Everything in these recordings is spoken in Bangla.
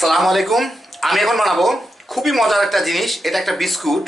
আসসালামু আলাইকুম। আমি এখন বানাবো খুবই মজার একটা জিনিস, এটা একটা বিস্কুট।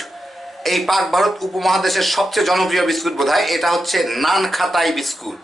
এই পাক ভারত উপমহাদেশের সবচেয়ে জনপ্রিয় বিস্কুট বোধহয়, এটা হচ্ছে নান খাতাই বিস্কুট।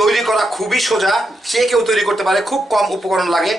তৈরি করা খুবই সোজা, যে কেউ তৈরি করতে পারে, খুব কম উপকরণ লাগে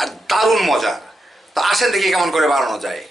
আর দারুণ মজা তো আসেন দেখি কেমন করে বানানো যায়।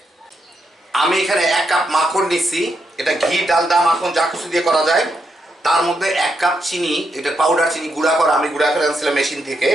আমি এখানে এক কাপ মাখন নিচ্ছি এটা ঘি ডালদা মাখন, যা কিছু দিয়ে করা যায়। তার মধ্যে এক কাপ চিনি, এটা পাউডার চিনি, গুঁড়া করা, আমি গুঁড়া করে আনছিলাম মেশিন থেকে।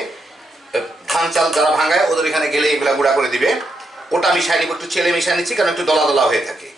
ধান চাল যারা ভাঙায়, ওদের এখানে গেলে এগুলা গুঁড়া করে দিবে। ওটা আমি নিব একটু ছেলে মিশাই নিচ্ছি, কারণ একটু দলা দলা হয়ে থাকে।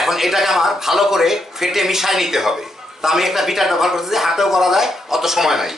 এখন এটাকে আমার ভালো করে ফেটে মিশাই নিতে হবে। তা আমি একটা বিটার ব্যবহার করতেছি, হাতেও করা যায়, অত সময় নাই।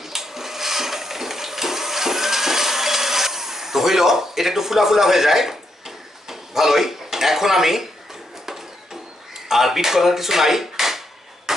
তো হইল, এটা একটু ফুলা ফুলা হয়ে যায়। ভালোই। এখন আমি আর বিট করার কিছু নাই।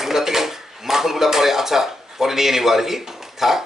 এগুলা থেকে মাখনগুলা পরে আচ্ছা পরে নিয়ে নিব আর কি। থাক।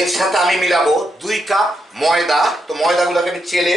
এর সাথে আমি মিলাবো দুই কাপ ময়দা। তো ময়দাগুলোকে আমি চেলে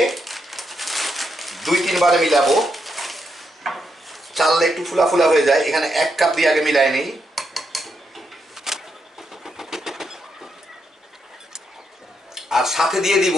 দুই তিনবারে মিলাবো। চাললে একটু ফুলা ফুলা হয়ে যায়। এখানে এক কাপ দিয়ে আগে মিলাই নিই। আর সাথে দিয়ে দিব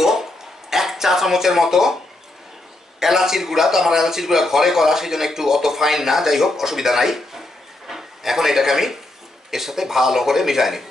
এক চা চামচের মতো এলাচির গুঁড়া। তো আমার এলাচির গুঁড়া ঘরে করা, সেই জন্য একটু অত ফাইন না। যাই হোক, অসুবিধা নাই। এখন এটাকে আমি এর সাথে ভালো করে মিশাই নিব।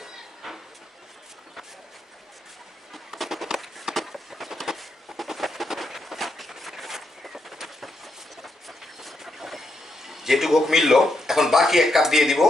যেটুকু মিলল, এখন বাকি এক কাপ দিয়ে দিব।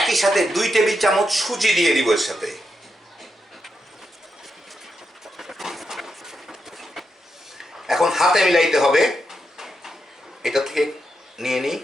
একই সাথে দুই টেবিল চামচ সুজি দিয়ে দিব এর সাথে। এখন হাতে মিলাইতে হবে। নিয়ে নিই।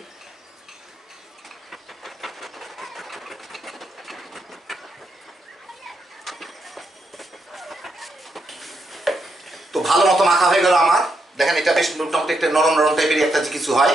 তো ভালো মতো মাখা হয়ে গেল আমার। দেখেন, এটা বেশ মোটামুটি একটা নরম নরম একটা কিছু হয়।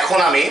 এখন আমি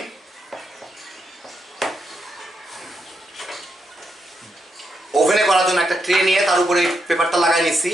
ওভেনে করার জন্য একটা ট্রে নিয়ে তার উপরে পেপারটা লাগাই নিচ্ছি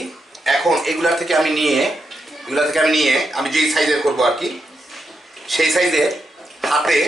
এখন এগুলার থেকে আমি নিয়ে, এগুলা থেকে আমি নিয়ে আমি যেই সাইজের করব আর কি, সেই সাইজের হাতে।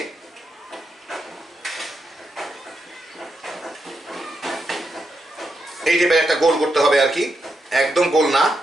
এই টাইপের একটা গোল করতে হবে আর কি। একদম গোল না।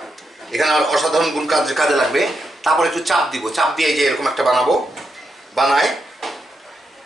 এখানে আর অসাধারণ গুণ কাজ কাজে লাগবে। তারপর একটু চাপ দিব। চাপ দিয়ে যে এরকম একটা বানাবো। বানায়।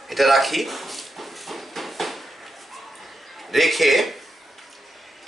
এটা রাখি। রেখে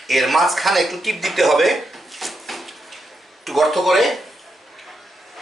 এর মাঝখানে একটু টিপ দিতে হবে। একটু গর্ত করে।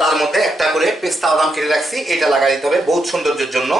তার মধ্যে একটা করে পেস্তা বাদাম কেটে রাখছি, এটা লাগাই দিতে হবে বহুত সৌন্দর্যের জন্য।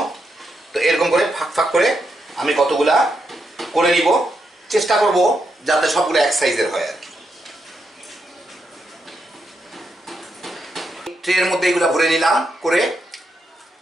তো এরকম করে ফাঁক ফাঁক করে আমি কতগুলা করে নিব, চেষ্টা করব যাতে সবগুলো এক সাইজের হয় আর কি। ট্রের মধ্যে এগুলো ভরে নিলাম করে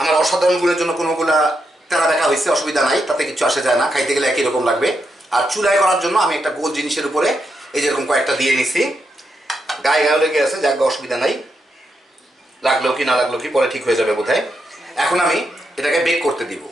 আমার অসাধারণ গুণের জন্য কোনোগুলা তেরা দেখা হয়েছে, অসুবিধা নাই, তাতে কিছু আসে যায় না, খাইতে গেলে একই রকম লাগবে। আর চুলায় করার জন্য আমি একটা গোল জিনিসের উপরে এই যেরকম কয়েকটা দিয়ে নিছি। গায়ে গায়ে লেগে আছে, যাক অসুবিধা নাই। লাগল কি, না লাগল কি, পরে ঠিক হয়ে যাবে বোধহয়। এখন আমি এটাকে বেক করতে দিব।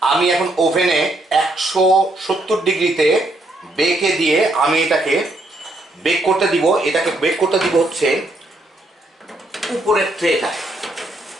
আমি এখন ওভেনে একশো সত্তর ডিগ্রিতে বেকে দিয়ে আমি এটাকে বেক করতে দিব। এটাকে বেক করতে দিব হচ্ছে উপরের ট্রেটায়।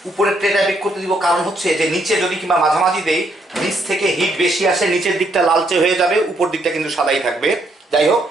উপরের ট্রেটায় বেক করতে দিব কারণ হচ্ছে যে নিচে যদি কিংবা মাঝামাঝি দেই, নিচ থেকে হিট বেশি আসে, নিচের দিকটা লালচে হয়ে যাবে, উপর দিকটা কিন্তু সাদাই থাকবে। যাই হোক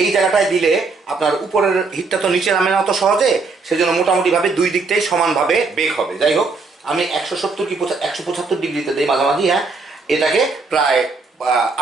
এই জায়গাটায় দিলে আপনার উপরের হিটটা তো নিচে নামে না অত সহজে, সেজন্য মোটামুটিভাবে দুই দিকটাই সমানভাবে বেক হবে। যাই হোক, আমি একশো সত্তর কি একশো পঁচাত্তর ডিগ্রিতে দিই মাঝামাঝি হ্যাঁ? এটাকে প্রায়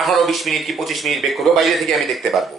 আঠারো, বিশ মিনিট কি পঁচিশ মিনিট বেক করব, বাইরে থেকে আমি দেখতে পারব।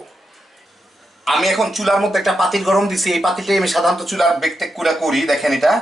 আমি এখন চুলার মধ্যে একটা পাতিল গরম দিছি, এই পাতিলটাই আমি সাধারণত চুলার বেক টেক করে করি দেখেন এটা।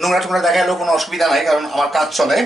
নোংরা টোংরা দেখালেও কোনো অসুবিধা নাই, কারণ আমার কাজ চলে।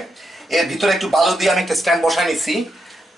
এর ভিতরে একটু বালু দিয়ে আমি একটা স্ট্যান্ড বসাই নিচ্ছি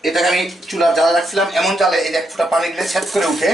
এটাকে আমি চুলার জালে রাখছিলাম। এমন জালে এই এক ফুটা পানি দিলে সেট করে উঠে।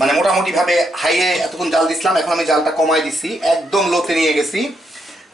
মানে মোটামুটি ভাবে হাইয়ে এতক্ষণ জাল দিছিলাম, এখন আমি জালটা কমাই দিছি। একদম লোতে নিয়ে গেছি।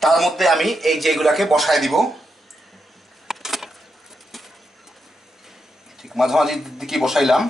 তার মধ্যে আমি এই যে এগুলাকে বসায় দিব। ঠিক মাঝামাঝি দিকে বসাইলাম।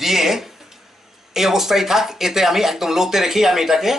দিয়ে এই অবস্থায় থাক, এতে আমি একদম লোতে রেখেই আমি এটাকে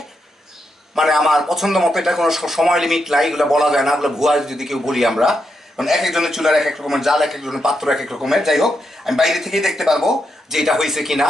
মানে আমার পছন্দ মতো এটা কোনো সময় লিমিট নাই, এগুলো বলা যায় না, এগুলো ভুয়া যদি কেউ বলি আমরা। কারণ এক একজনের চুলার এক এক রকমের জাল, এক একজনের পাত্র এক এক রকমের। যাই হোক, আমি বাইরে থেকেই দেখতে পারব যে এটা হয়েছে কিনা।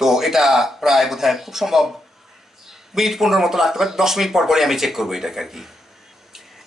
তো এটা প্রায় বোধহয় খুব সম্ভব মিনিট পনেরো মতো রাখতে পারে, দশ মিনিট পর পরই আমি চেক করব এটাকে আর কি।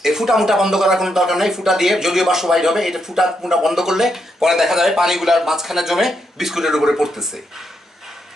এই ফুটা মুটা বন্ধ করার কোনো দরকার নেই, ফুটা দিয়ে জলীয় বাষ্প বাইর হবে এটা ফুটা মুটা বন্ধ করলে পরে দেখা যাবে পানিগুলার মাঝখানে জমে বিস্কুটের উপরে পড়তেছে।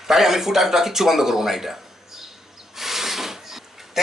তাই আমি ফুটা ফুটা কিচ্ছু বন্ধ করব না এটা।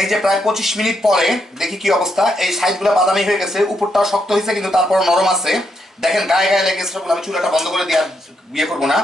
এই যে প্রায় পঁচিশ মিনিট পরে দেখি কি অবস্থা। এই সাইডগুলো বাদামি হয়ে গেছে, উপরটাও শক্ত হয়েছে, কিন্তু তারপর নরম আছে। দেখেন গায়ে গায়ে লেগে গেছে আমি চুলাটা বন্ধ করে দিয়ে বিয়ে করব না।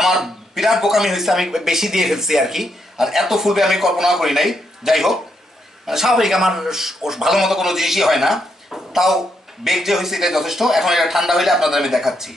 আমার বিরাট বোকামি হয়েছে, আমি বেশি দিয়ে ফেলছি আর কি। আর এত ফুলবে আমি কল্পনা করি নাই। যাই হোক মানে স্বাভাবিক, আমার ভালো মতো কোনো জিনিসই হয় না। তাও বেগ যে হয়েছে এটা যথেষ্ট। এখন এটা ঠান্ডা হইলে আপনাদের আমি দেখাচ্ছি।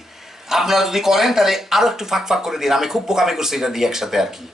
আপনারা যদি করেন, তাহলে আরও একটু ফাঁক ফাঁক করে দিন। আমি খুব বোকামি করছি এটা দিয়ে একসাথে আর কি।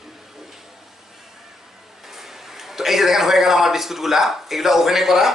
এই যে দেখেন, হয়ে গেল আমার বিস্কুটগুলা। এগুলো ওভেনে করা।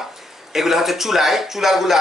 এগুলো হচ্ছে চুলায়। চুলারগুলা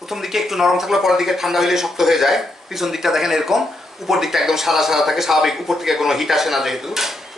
প্রথম দিকে একটু নরম থাকলে পরের দিকে ঠান্ডা হলে শক্ত হয়ে যায়। পিছন দিকটা দেখেন এরকম। উপর দিকটা একদম সাদা সাদা থাকে। স্বাভাবিক, উপর থেকে কোনো হিট আসে না যেহেতু।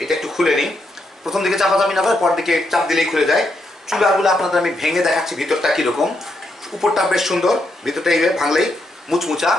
এটা একটু খুলে নিই। প্রথম দিকে চাপা চাপি না হয় পর দিকে চাপ দিলেই খুলে যায়। চুলাগুলো আপনাদের আমি ভেঙে দেখাচ্ছি ভিতরটা কীরকম। উপরটা বেশ সুন্দর। ভিতরটা এইভাবে ভাঙলেই মুচমুচা।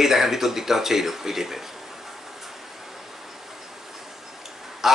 এই দেখেন, ভিতর দিকটা হচ্ছে এইরকম এই টাইপের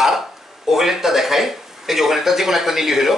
আর ওভেনেরটা দেখাই। এই যে ওভেনেরটা যে কোনো একটা নিলি হলো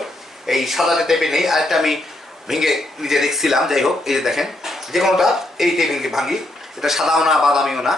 এই সাদা টাইপের নেই, আরেকটা আমি ভেঙে নিজে দেখছিলাম, যাই হোক, এই যে দেখেন যে কোনোটা এইটাই ভেঙে ভাঙি, এটা সাদাও না, বাদামিও না।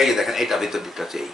এই যে দেখেন, এইটা ভিতর দিকটা হচ্ছে এই।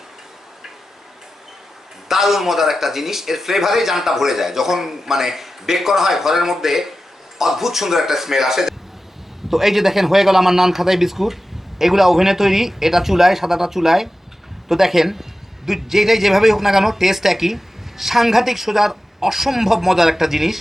দারুণ মজার একটা জিনিস, এর ফ্লেভারে জানটা ভরে যায়। যখন মানে বেক করা হয় ঘরের মধ্যে, অদ্ভুত সুন্দর একটা স্মেল আসে। তো এই যে দেখেন, হয়ে গেল আমার নান খাতায় বিস্কুট। এগুলো ওভেনে তৈরি, এটা চুলায়, সাদাটা চুলায়। তো দেখেন যেটাই যেভাবেই হোক না কেন টেস্ট একই। সাংঘাতিক সোজার অসম্ভব মজার একটা জিনিস।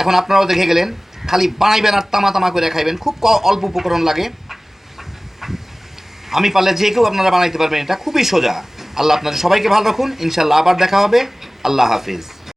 এখন আপনারাও দেখে গেলেন, খালি বানাইবেন আর তামা তামা করে খাইবেন, খুব অল্প উপকরণ লাগে। আমি পারলে যে কেউ আপনারা বানাইতে পারবেন, এটা খুবই সোজা। আল্লাহ আপনাদের সবাইকে ভালো রাখুন ইনশাল্লাহ আবার দেখা হবে। আল্লাহ হাফিজ।